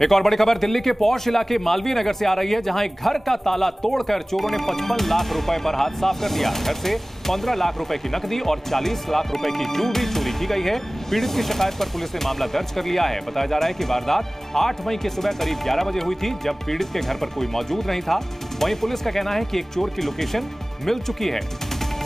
एक और बड़ी खबर, दिल्ली के पौष इलाके मालवीय नगर से आ रही है, जहाँ एक घर का ताला तोड़कर चोरों ने 55 लाख रुपए पर हाथ साफ़ कर दिया। घर से 15 लाख रुपए की नकदी और 40 लाख रुपए की ज्वेलरी चोरी की गई है। पीड़ित की शिकायत पर पुलिस ने मामला दर्ज कर लिया है। बताया जा रहा है कि वारदात 8 मई की सुबह करीब 11 बजे हुई थी, जब पीड़ित के घर पर कोई मौजूद नहीं था। वहीं पुलिस का कहना है कि एक चोर की लोकेशन मिल चुकी है।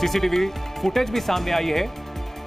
सीसीटीवी फुटेज भी सामने आई है,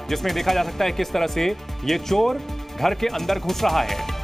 जिसमें देखा जा सकता है किस तरह से ये चोर घर के अंदर घुस रहा है।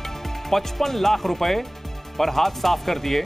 पचपन लाख रुपए पर हाथ साफ़ कर दिए।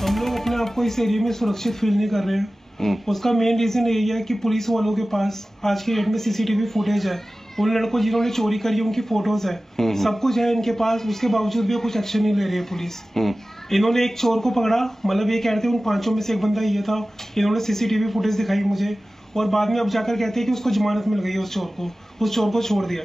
हम लोग अपने आप को इस एरिया में सुरक्षित फील नहीं कर रहे हैं। उसका मेन रीजन यही है कि पुलिस वालों के पास आज के डेट में सीसीटीवी फुटेज है। उन लड़कों जिन्होंने चोरी करी है उनकी फ़ोटोज़ है। सब कुछ है इनके पास उसके बावजूद भी कुछ एक्शन नहीं ले रही है पुलिस इन्होंने एक चोर को पकड़ा मतलब ये कह रहे थे उन पाँचों में से एक बंदा ये था इन्होंने सीसीटीवी फुटेज दिखाई मुझे। और बाद में अब जाकर कहते हैं कि उसको जमानत मिल गई है उस चोर को उस चोर को छोड़ दिया।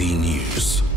News.